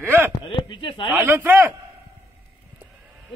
ए अरे पीछे साइलेंस है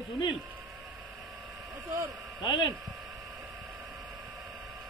Sunil. Silent.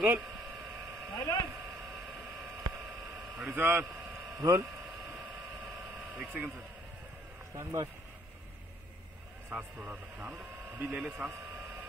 Roll. Silent. Ready sir. Roll. एक सेकंड सर। स्टैंड बाय सांस थोड़ा रखना अभी ले ले सांस।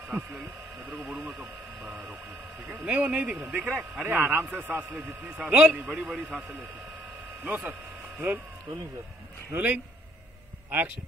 सांस ले ले। मैं तेरे को बोलूँगा कब अ, रोकने ठीक है? नहीं वो नहीं दिख रहा। दिख रहा है? अरे आराम से सांस ले। जितनी सांस। लेनी बड़ी बड़ी साँसें लेते। लो sir. Roll rolling sir rolling action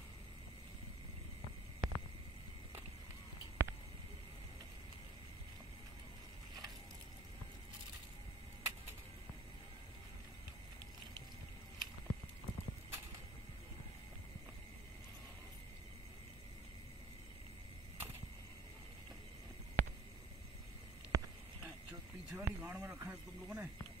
जो पीछे वाली गाड़ में रखा है तुम लोगों ने?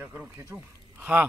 क्या करूँ खींचूं हाँ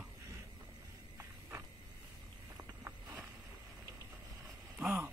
हाँ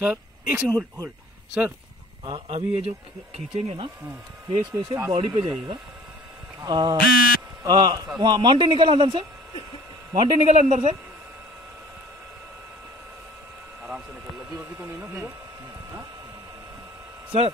सर एक सेकंड होल्ड होल्ड सर आ, अभी ये जो खींचेंगे ना फेस पे से बॉडी पे जाइएगा। आ, वहाँ माउंटेन निकल अंदर से? माउंटेन निकल अंदर से? आराम से निकल। लगी तो नहीं ना सर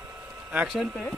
एक्शन पे